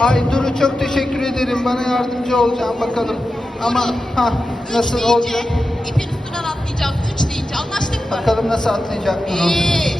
Ay Duru çok teşekkür ederim. Bana yardımcı olacağım bakalım. Ama ha nasıl Üç olacak? deyince ipin üstünden atlayacağız. Üç deyince anlaştık mı? Bakalım nasıl atlayacak Duru. Bir,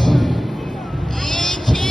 iki,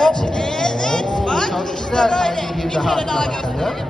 Hop. üç. Evet, Oo, bak çok işte güzel. böyle. Bir Bir daha kere daha gösterelim.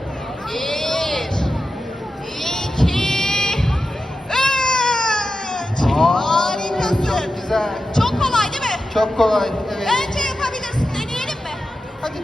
Bir, iki, üç. Aa, Harikasın. Çok güzel. Çok kolay değil mi? Çok kolay. Evet. Bence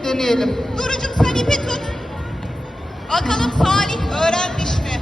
deneyelim. Durucum sen ipi tut. Bakalım Salih öğrenmiş mi?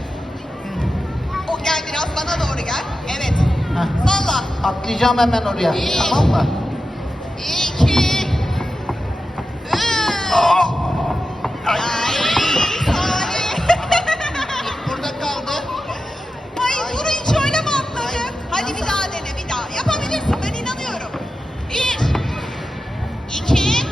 O gel biraz bana doğru gel. Evet. Heh. Salla. Atlayacağım hemen oraya. Bir. Tamam mı?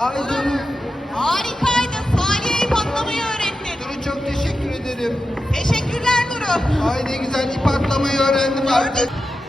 Gördün mü? Ay Duru. Harikaydın. Salih'e patlamayı öğrettin. Duru çok teşekkür ederim. Teşekkürler Duru. Ay ne güzel ip atlamayı öğrendim artık.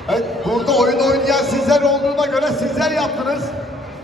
Evet, burada oyun oynayan sizler olduğuna göre sizler yaptınız.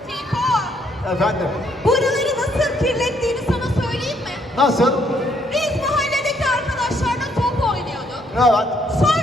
Fiko. Efendim, Buraları nasıl kirlettiğini sana söyleyeyim mi? nasıl? Biz mahalledeki arkadaşlarla top oynuyorduk. Evet. Sonra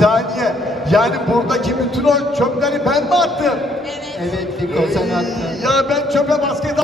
saniye. Yani buradaki bütün o çöpleri ben mi attım? Evet. Evet Fiko sen attın. Ya ben çöpe basket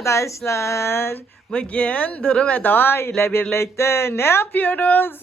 arkadaşlar. Bugün Duru ve Doğa ile birlikte ne yapıyoruz?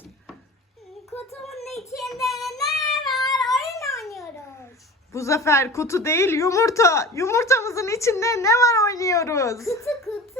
Kutunun içinde ne var? Oyun oynuyoruz. Bu sefer kutu değil yumurta. Yumurtamızın içinde ne var oynuyoruz? Kutu kutu.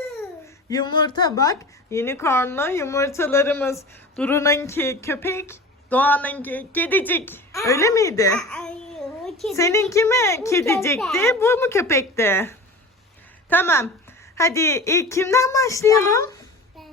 Yumurta bak. Unicornlu yumurtalarımız. Duru'nunki köpek, Doğan'ınki kedicik. Öyle miydi? Ay, o kedi- Seninki mi kedicikti, bu mu köpekti? Tamam. Hadi ilk kimden başlayalım? Ben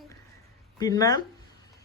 Bilmem.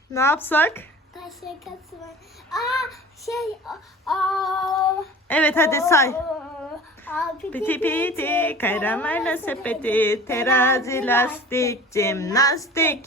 Ne yapsak? taş şakası var. Aa şey. Aa, Evet hadi say. Aa, Piti piti, karamela sepeti, terazi lastik, jimnastik.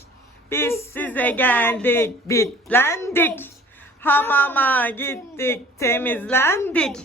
Biz size geldik, bitlendik. Hamama gittik, temizlendik.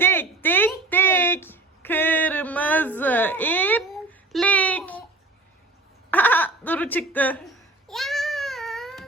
Dik dik dik, kırmızı iplik. Aha, Duru çıktı.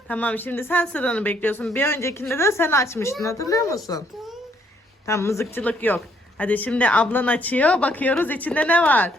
Tamam şimdi sen sıranı bekliyorsun. Bir öncekinde de sen açmıştın hatırlıyor musun? Tamam mızıkçılık yok. Hadi şimdi ablan açıyor. Bakıyoruz içinde ne var.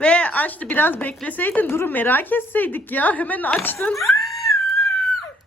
Ve açtı biraz bekleseydin Duru merak etseydik ya. Hemen açtın.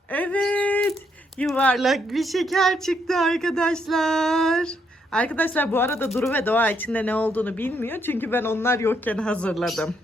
Evet. Yuvarlak bir şeker çıktı arkadaşlar. Arkadaşlar bu arada Duru ve Doğa içinde ne olduğunu bilmiyor. Çünkü ben onlar yokken hazırladım.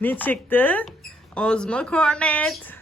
Ne çıktı? Ozmo Cornet.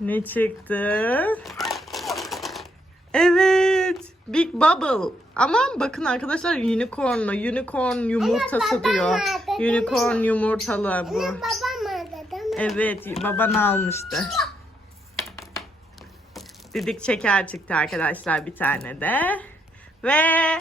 Ne çıktı? Evet. Big Bubble. Ama bakın arkadaşlar unicornlu. Unicorn yumurtası diyor. Unicorn yumurtalı bu. Evet baban almıştı. Didik şeker çıktı arkadaşlar bir tane de. Ve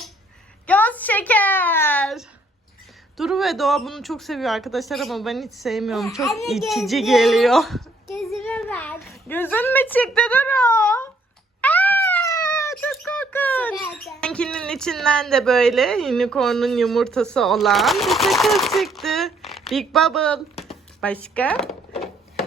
göz şeker. Duru ve Doğa bunu çok seviyor arkadaşlar ama ben hiç sevmiyorum. Çok Anne, itici gözüm. geliyor. Gözüme bak. Gözün mü çıktı Duru? Aa, çok korkunç. Seninkinin içinden de böyle unicorn'un yumurtası olan bir sakız çıktı. Big Bubble. Başka?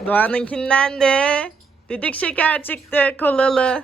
Doğan'ınkinden de didik şeker çıktı kolalı.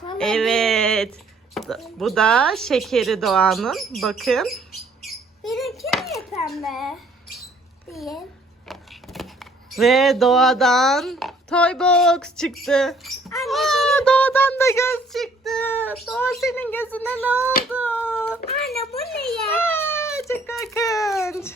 Kola Evet. Bu da şekeri Doğan'ın. Bakın. Benimki niye pembe? Değil. Ve Doğa'dan Toy Box çıktı. Aa, Doğa'dan da göz çıktı. Doğa senin gözüne ne oldu? Anne bu ne ya? Aa, çok korkunç.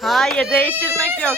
Hayır değiştirmek yok.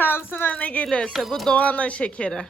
Şansına ne gelirse bu Doğan'ın şekeri.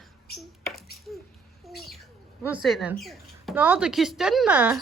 Bu senin. Ne oldu küstün mü?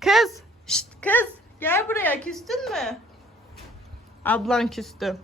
Kız. Şşt, kız. Gel buraya küstün mü? Ablan küstü.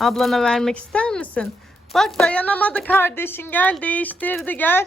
Ablana vermek ister misin? Bak dayanamadı kardeşin gel değiştirdi gel.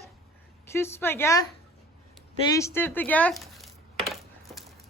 Küsme gel. Değiştirdi gel.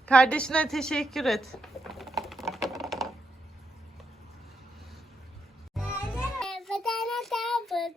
Kardeşine teşekkür et.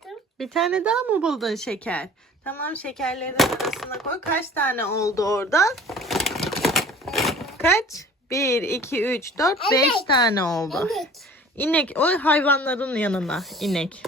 Buldum. Bir tane daha mı buldun şeker? Tamam şekerlerin arasına koy. Kaç tane oldu orada? Kaç? 1, 2, 3, 4, 5 Evet. tane oldu. Evet. İnek o hayvanların yanına inek.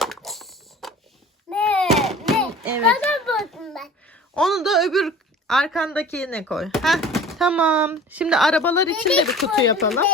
Ne? Ne? Evet. Baba buldum ben. Onu da öbür arkandakine koy. Heh, tamam. Şimdi arabalar için de bir kutu yapalım.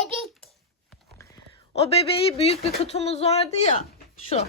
O bebeği büyük bir kutumuz vardı ya. Şu.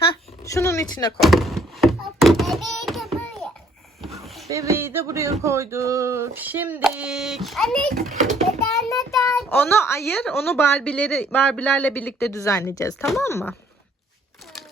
Heh, şunun içine koy. Bebeği de buraya. Bebeği de buraya koyduk. Şimdi Anne tane daha. onu ayır. Onu Barbie'leri Barbie'lerle birlikte düzenleyeceğiz. Tamam mı?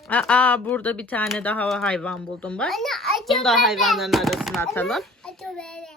Aa burada bir tane daha hayvan buldum bak. Anne acı Bunu da hayvanların arasına atalım. Acı bebe.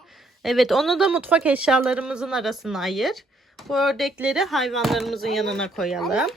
Evet onu da mutfak eşyalarımızın arasına ayır. Bu ördekleri hayvanlarımızın yanına koyalım. Anne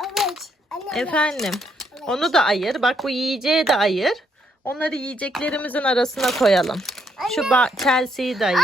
evet. Anne evet. Efendim. Onu da ayır. Bak bu yiyeceği de ayır. Onları yiyeceklerimizin arasına koyalım. Şu ba- Chelsea'yi de ayır.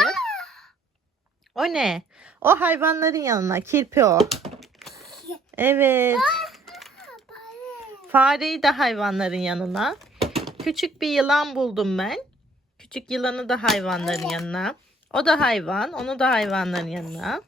O ne? O hayvanların yanına. Kirpi o. Evet. Fareyi de hayvanların yanına. Küçük bir yılan buldum ben. Küçük yılanı da hayvanların yanına. O da hayvan. Onu da hayvanların yanına.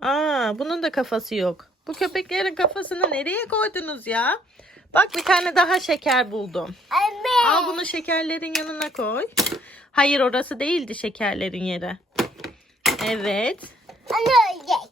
Aa, bunun da kafası yok. Bu köpeklerin kafasını nereye koydunuz ya? Bak bir tane daha şeker buldum. Anne. Al bunu şekerlerin yanına koy. Hayır orası değildi şekerlerin yeri. Evet. Anne yiyecek.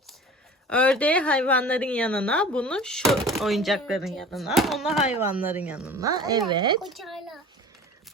Ördeği hayvanların yanına, bunu şu oyuncakların yanına, onu hayvanların yanına. Evet.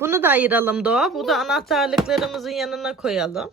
Bunu da ayıralım Doğa. Bu da anahtarlıklarımızın yanına koyalım.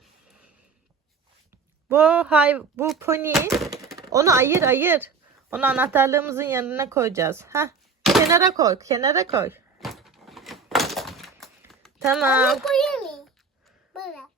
Bu hay bu pony onu ayır ayır. Onu anahtarlığımızın yanına koyacağız. Heh. Kenara koy, kenara koy. Tamam. Anne.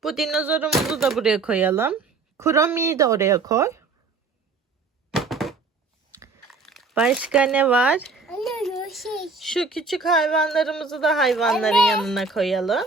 Bu dinozorumuzu da buraya koyalım. Kuromi'yi de oraya koy. Başka ne var? Anne şey. Şu küçük hayvanlarımızı da hayvanların yanına koyalım.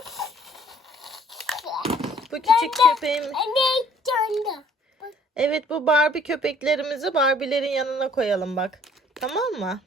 Bu küçük köpeğim. Anne. Evet bu Barbie köpeklerimizi Barbie'lerin yanına koyalım bak. Tamam mı?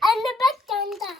Anne bak canlı.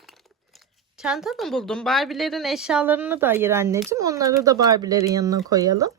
Çanta mı buldun? Barbie'lerin eşyalarını da ayır anneciğim. Onları da Barbie'lerin yanına koyalım.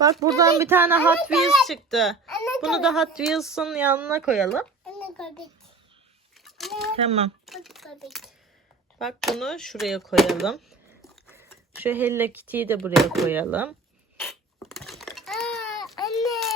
Bak buradan bir tane Hot Wheels çıktı. Anne Bunu da Hot Wheels'ın yanına koyalım. Anne köpek. Anne Tamam. köpek. Bak bunu şuraya koyalım. Şu Hello Kitty'yi de buraya koyalım. Aa anne.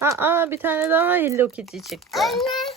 Aa bir tane daha Hello Kitty çıktı. Anne.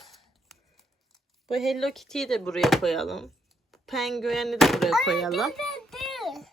Bu Hello Kitty'yi de buraya koyalım. Penguen'i de buraya koyalım. Bebe.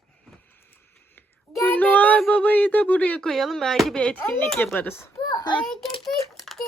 Bu Noel Baba'yı da buraya koyalım. Belki bir etkinlik yaparız. Bu etti.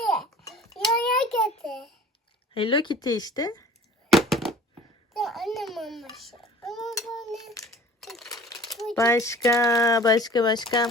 Yaya gitti. Hello Kitty işte. Anne Başka, başka, başka.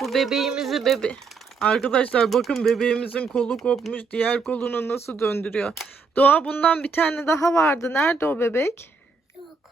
Bu bebeğimizi bebe... Arkadaşlar bakın bebeğimizin kolu kopmuş. Diğer kolunu nasıl döndürüyor. Doğa bundan bir tane daha vardı. Nerede o bebek? Yok.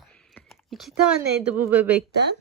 İki taneydi bu bebekten.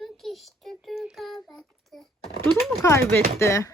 Yok işte dur kaybetti. Dudu mu kaybetti?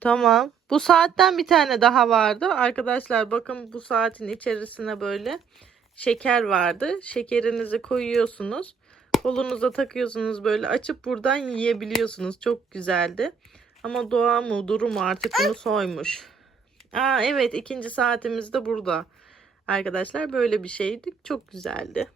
Tamam. Bu saatten bir tane daha vardı. Arkadaşlar bakın bu saatin içerisine böyle şeker vardı. Şekerinizi koyuyorsunuz. Kolunuza takıyorsunuz böyle açıp buradan yiyebiliyorsunuz. Çok güzeldi. Ama doğa mı duru mu artık bunu soymuş. Aa evet ikinci saatimiz de burada. Arkadaşlar böyle bir şeydi. Çok güzeldi.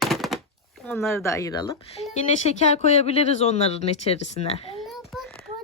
Onları da ayıralım. Yine şeker koyabiliriz onların içerisine.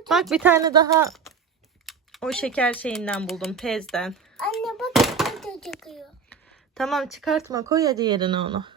Bak bir tane daha o şeker şeyinden buldum pezden. Anne bak burada çıkıyor. Tamam çıkartma koy hadi yerine onu.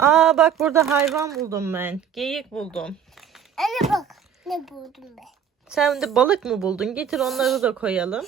Aa bak burada hayvan buldum ben. Geyik buldum. Anne bak ne buldum ben. Sen de balık mı buldun? Getir onları da koyalım.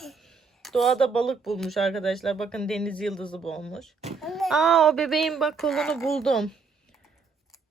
Doğada balık bulmuş arkadaşlar. Bakın deniz yıldızı bulmuş. Anne Aa o bebeğin bak kolunu buldum.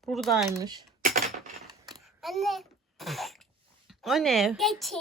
Buradaymış. anne O ne? geçi.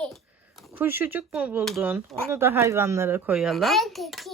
Kuşucuk mu buldun? Onu da hayvanlara koyalım. En kötü.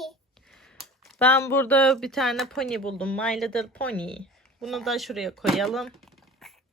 Ben burada bir tane pony buldum. My Little Pony. Bunu da şuraya koyalım.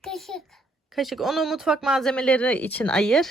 Kaşık. Kaşık. Onu mutfak malzemeleri için ayır.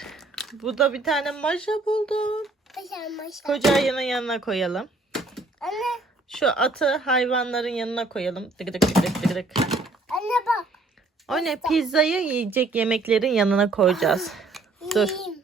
Burada bir tane maşa buldum. Kaşık maşa. Koca ayının yanına koyalım. Anne Şu atı hayvanların yanına koyalım. Dık dık dık dık dık anne bak. O ne? Pizzayı yiyecek yemeklerin yanına koyacağız. Dur. Yiyeyim.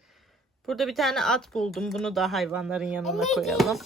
Burada bir tane at buldum. Bunu da hayvanların yanına koyalım.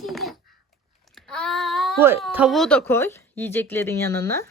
Bu tavuğu da koy yiyeceklerin yanına.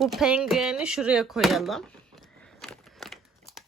Bu pengueni şuraya koyalım.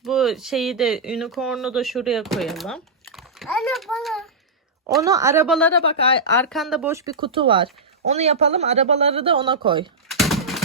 Bu şeyi de unicorn'u da şuraya koyalım. Anne bana. Onu arabalara bak ar- arkanda boş bir kutu var. Onu yapalım arabaları da ona koy.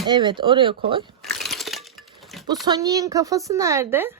Evet oraya koy. Bu Sony'in kafası nerede?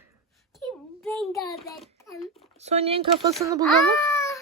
Ben de öğrettim. Sony'in kafasını bulalım. Aa,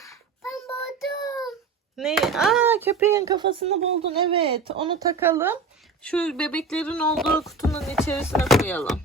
ben buldum. Ne? Aa köpeğin kafasını buldun evet. Onu takalım. Şu bebeklerin olduğu kutunun içerisine koyalım.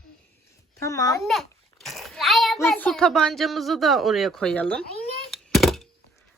Tamam. Anne. Bu su tabancamızı da oraya koyalım. Anne.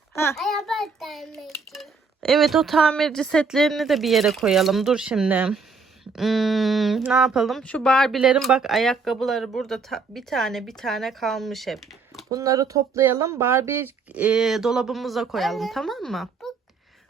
Ha, evet o tamirci setlerini de bir yere koyalım. Dur şimdi. Hmm, ne yapalım? Şu Barbie'lerin bak ayakkabıları burada ta- bir tane bir tane kalmış hep. Bunları toplayalım. Barbie e, dolabımıza koyalım tamam mı?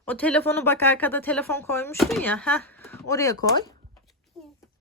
O telefonu bak arkada telefon koymuştun ya. Heh, oraya koy.